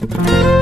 Música